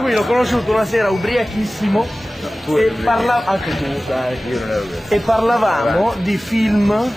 lui l'ho conosciuto una sera ubriachissimo tu e, parla- anche tu, dai. Io non ero questo. e parlavamo di film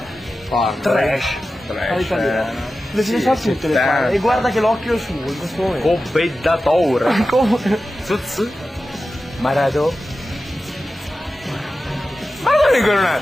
Ah, trash Trash, all'italiano. Le Sì, si sa tutte le 70. parole. E guarda che l'occhio è suo in questo momento. Cobedatore. Come? Zuz. Marado. Ma non è è.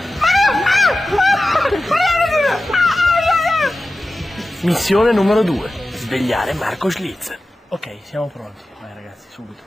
Missione numero 2. Svegliare Marco Schlitz. Ok, siamo pronti. Vai ragazzi, subito.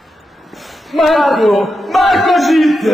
Marco! Marco Schlitz!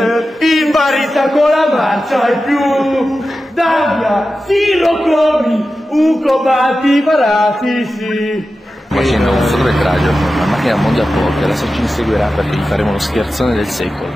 In barista con la marcia e più! Davia! Sì, lo comi! Un combatti parati, sì! facendo un fotoretraggio una macchina mondial porca adesso ci inseguirà perché gli faremo lo scherzone del secolo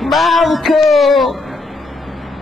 Marco!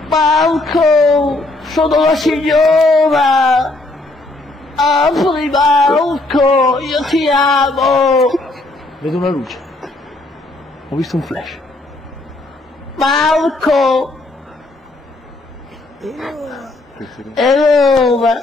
Marco! Sono la signora! Apri Marco! Io ti amo! Vedo una luce. Ho visto un flash. Marco! E Roma!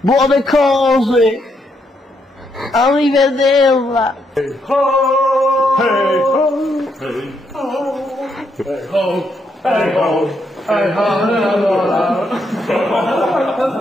Buone cose! Arrivederla!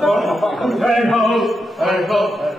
hey ho, hey ho, hey ho.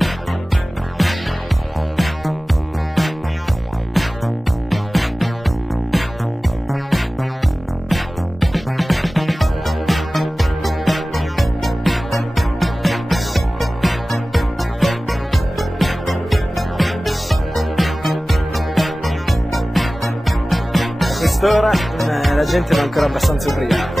Quest'ora eh, la gente non è ancora abbastanza ubriaca.